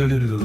döneriz o.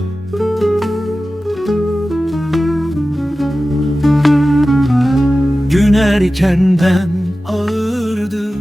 Gün erkenden ağırdı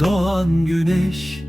doğan güneş.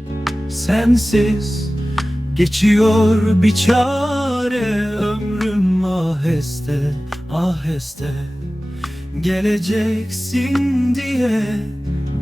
Sensiz Geçiyor bir çare ömrüm aheste aheste. Geleceksin diye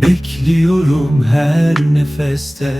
bekliyorum her nefeste.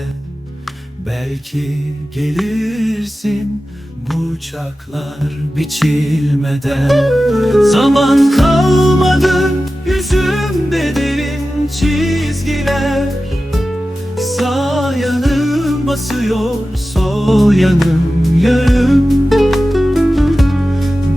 Belki gelir gelirsin bu biçilmeden. Zaman kalmadı yüzümde derin çizgiler. Sağ yanım basıyor sol yanım yarım.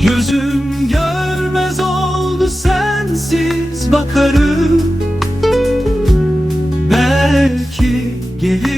Gözüm görmez oldu sensiz bakarım. Belki gelirsin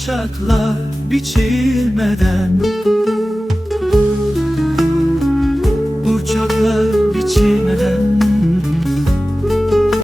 bu uçaklar biçilmeden